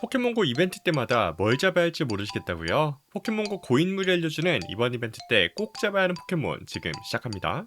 포켓몬고 이벤트 때마다 뭘 잡아야 할지 모르시겠다고요? 포켓몬고 고인물이 알려주는 이번 이벤트 때 꼭 잡아야 하는 포켓몬 지금 시작합니다.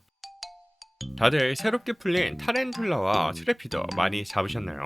다들 새롭게 풀린 타렌툴라와 트래피더 많이 잡으셨나요?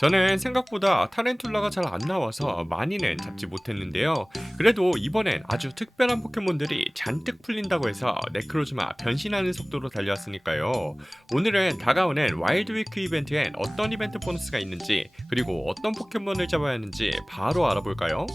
저는 생각보다 타렌툴라가 잘 안 나와서 많이는 잡지 못했는데요. 그래도 이번엔 아주 특별한 포켓몬들이 잔뜩 풀린다고 해서 네크로즈마 변신하는 속도로 달려왔으니까요. 오늘은 다가오는 와일드 위크 이벤트엔 어떤 이벤트 보너스가 있는지 그리고 어떤 포켓몬을 잡아야 하는지 바로 알아볼까요?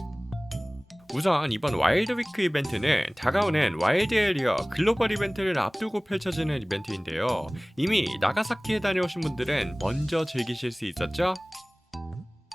우선 이번 와일드 위크 이벤트는 다가오는 와일드 에리어 글로벌 이벤트를 앞두고 펼쳐지는 이벤트인데요. 이미 나가사키에 다녀오신 분들은 먼저 즐기실 수 있었죠?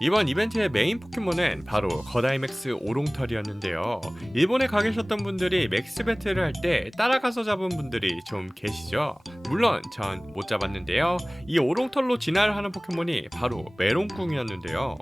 이번 이벤트의 메인 포켓몬은 바로 거다이맥스 오롱털이었는데요. 일본에 가 계셨던 분들이 맥스 배틀을 할 때 따라가서 잡은 분들이 좀 계시죠? 물론 전 못 잡았는데요. 이 오롱털로 진화를 하는 포켓몬이 바로 메롱궁이었는데요.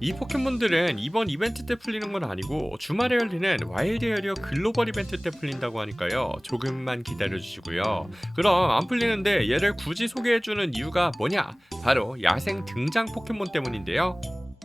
이 포켓몬들은 이번 이벤트 때 풀리는 건 아니고 주말에 열리는 와일드 에리어 글로벌 이벤트 때 풀린다고 하니까요. 조금만 기다려 주시고요. 그럼 안 풀리는데 얘를 굳이 소개해주는 이유가 뭐냐? 바로 야생 등장 포켓몬 때문인데요.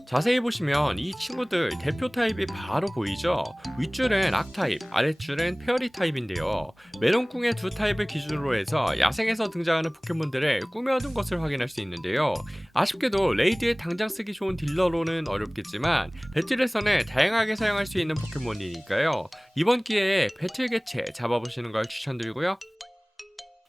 자세히 보시면 이 친구들 대표 타입이 바로 보이죠? 윗줄은 악타입, 아랫줄은 페어리 타입인데요. 메론궁의 두 타입을 기준으로 해서 야생에서 등장하는 포켓몬들을 꾸며둔 것을 확인할 수 있는데요. 아쉽게도 레이드에 당장 쓰기 좋은 딜러로는 어렵겠지만 배틀에서는 다양하게 사용할 수 있는 포켓몬이니까요. 이번 기회에 배틀 개체 잡아보시는 걸 추천드리고요.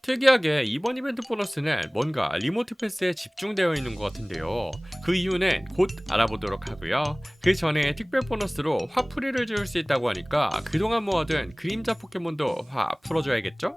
특이하게 이번 이벤트 보너스는 뭔가 리모트 패스에 집중되어 있는 것 같은데요. 그 이유는 곧 알아보도록 하고요. 그 전에 특별 보너스로 화풀이를 지을 수 있다고 하니까 그동안 모아둔 그림자 포켓몬도 화 풀어줘야겠죠?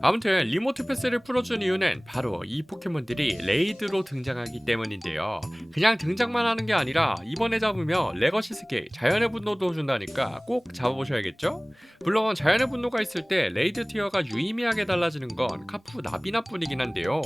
아무튼 리모트 패스를 풀어준 이유는 바로 이 포켓몬들이 레이드로 등장하기 때문인데요. 그냥 등장만 하는 게 아니라 이번에 잡으면 레거시 스킬 자연의 분노도 준다니까 꼭 잡아보셔야겠죠? 물론 자연의 분노가 있을 때 레이드 티어가 유의미하게 달라지는 건 카푸 나비나뿐이긴 한데요.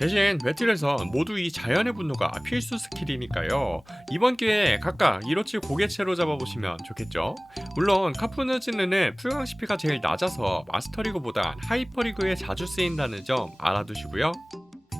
대신 배틀에서 모두 이 자연의 분노가 필수 스킬이니까요. 이번 기회에 각각 이로치 고개체로 잡아보시면 좋겠죠. 물론 카푸누즈는 풀강 CP가 제일 낮아서 마스터리그보단 하이퍼리그에 자주 쓰인다는 점 알아두시고요.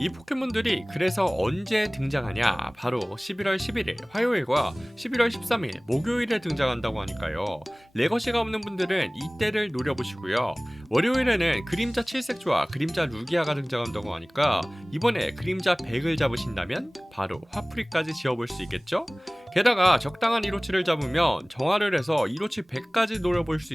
이 포켓몬들이 그래서 언제 등장하냐? 바로 11월 11일 화요일과 11월 13일 목요일에 등장한다고 하니까요. 레거시가 없는 분들은 이때를 노려보시고요. 월요일에는 그림자 칠색조와 그림자 루기아가 등장한다고 하니까 이번에 그림자 100을 잡으신다면 바로 화풀이까지 지어볼 수 있겠죠? 게다가 적당한 이로치를 잡으면 정화를 해서 이로치 100까지 노려볼 수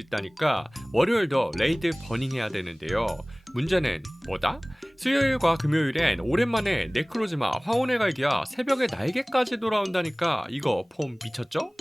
있다니까 월요일도 레이드 버닝해야 되는데요. 문제는 뭐다? 수요일과 금요일엔 오랜만에 네크로즈마 황혼의 갈기와 새벽에 날개까지 돌아온다니까 이거 폼 미쳤죠?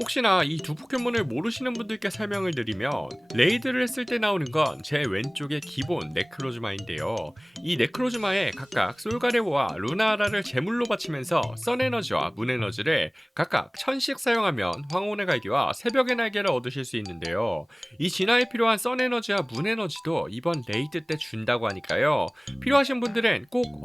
혹시나 이 두 포켓몬을 모르시는 분들께 설명을 드리면 레이드를 했을 때 나오는 건 제 왼쪽의 기본 네크로즈마인데요. 이 네크로즈마에 각각 솔가레오와 루나라를 제물로 바치면서 썬에너지와 문에너지를 각각 천씩 사용하면 황혼의 갈기와 새벽의 날개를 얻으실 수 있는데요. 이 진화에 필요한 썬에너지와 문에너지도 이번 레이드 때 준다고 하니까요. 필요하신 분들은 꼭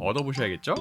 얻어보셔야겠죠?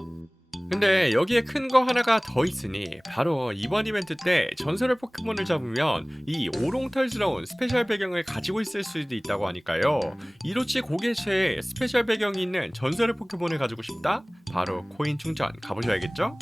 근데 여기에 큰 거 하나가 더 있으니 바로 이번 이벤트 때 전설의 포켓몬을 잡으면 이 오롱털스러운 스페셜 배경을 가지고 있을 수도 있다고 하니까요. 이로치 고개체에 스페셜 배경이 있는 전설의 포켓몬을 가지고 싶다? 바로 코인 충전 가보셔야겠죠?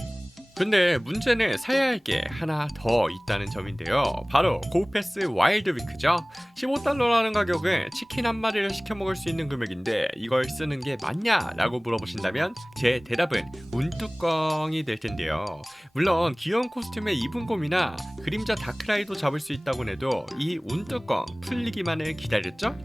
근데 문제는 사야 할 게 하나 더 있다는 점인데요. 바로 고패스 와일드 위크죠. 15달러라는 가격은 치킨 한 마리를 시켜 먹을 수 있는 금액인데 이걸 쓰는 게 맞냐라고 물어보신다면 제 대답은 운뚜껑이 될 텐데요. 물론 귀여운 코스튬의 입은 곰이나 그림자 다크라이도 잡을 수 있다고 해도 이 운뚜껑 풀리기만을 기다렸죠?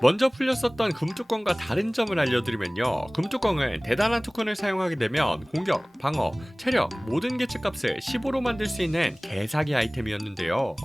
먼저 풀렸었던 금뚜껑과 다른 점을 알려드리면요. 금뚜껑은 대단한 토큰을 사용하게 되면 공격, 방어, 체력 모든 개체값을 15로 만들 수 있는 개사기 아이템이었는데요.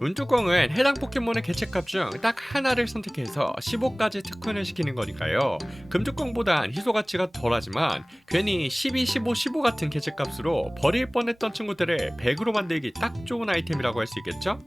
운뚜껑은 해당 포켓몬의 개체값 중 딱 하나를 선택해서 15까지 특훈을 시키는 거니까요. 금뚜껑보단 희소 가치가 덜하지만 괜히 12, 15, 15 같은 개체값으로 버릴 뻔했던 친구들을 100으로 만들기 딱 좋은 아이템이라고 할 수 있겠죠?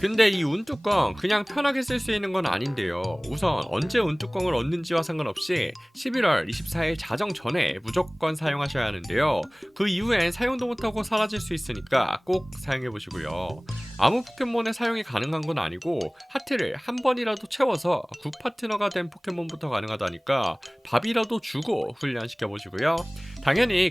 근데 이 운뚜껑 그냥 편하게 쓸 수 있는 건 아닌데요. 우선 언제 운뚜껑을 얻는지와 상관없이 11월 24일 자정 전에 무조건 사용하셔야 하는데요. 그 이후엔 사용도 못하고 사라질 수 있으니까 꼭 사용해 보시고요. 아무 포켓몬에 사용이 가능한 건 아니고 하트를 한 번이라도 채워서 굿 파트너가 된 포켓몬부터 가능하다니까 밥이라도 주고 훈련시켜 보시고요. 당연히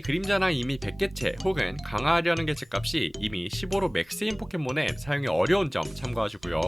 그림자나 이미 100개체 혹은 강화하려는 개체값이 이미 15로 맥스인 포켓몬엔 사용이 어려운 점 참고하시고요.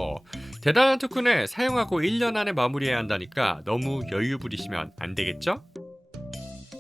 대단한 특훈을 사용하고 1년 안에 마무리해야 한다니까 너무 여유 부리시면 안 되겠죠?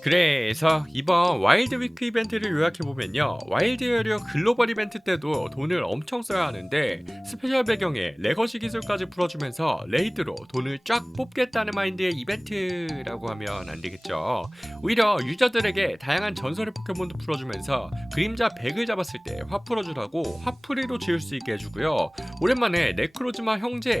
그래서 이번 와일드 위크 이벤트를 요약해보면요. 와일드 에어리어 글로벌 이벤트 때도 돈을 엄청 써야 하는데 스페셜 배경에 레거시 기술까지 풀어주면서 레이드로 돈을 쫙 뽑겠다는 마인드의 이벤트라고 하면 안 되겠죠. 오히려 유저들에게 다양한 전설의 포켓몬도 풀어주면서 그림자 100을 잡았을 때 화 풀어주라고 화풀이로 지을 수 있게 해주고요. 오랜만에 네크로즈마 형제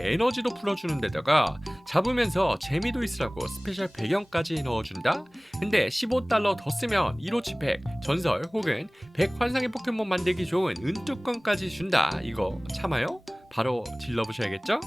에너지도 풀어주는 데다가 잡으면서 재미도 있으라고 스페셜 배경까지 넣어준다? 근데 15달러 더 쓰면 1호치 100 전설 혹은 100 환상의 포켓몬 만들기 좋은 은뚜껑까지 준다 이거 참아요? 바로 질러보셔야겠죠?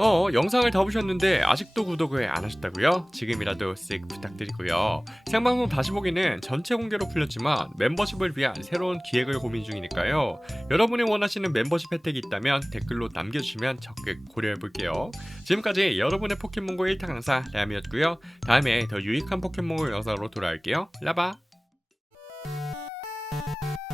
어 영상을 다 보셨는데 아직도 구독을 안 하셨다고요? 지금이라도 쓱 부탁드리고요. 생방송 다시 보기는 전체 공개로 풀렸지만 멤버십을 위한 새로운 기획을 고민 중이니까요. 여러분이 원하시는 멤버십 혜택이 있다면 댓글로 남겨주시면 적극 고려해볼게요. 지금까지 여러분의 포켓몬고 1타 강사 라미였고요. 다음에 더 유익한 포켓몬고 영상으로 돌아올게요. 라바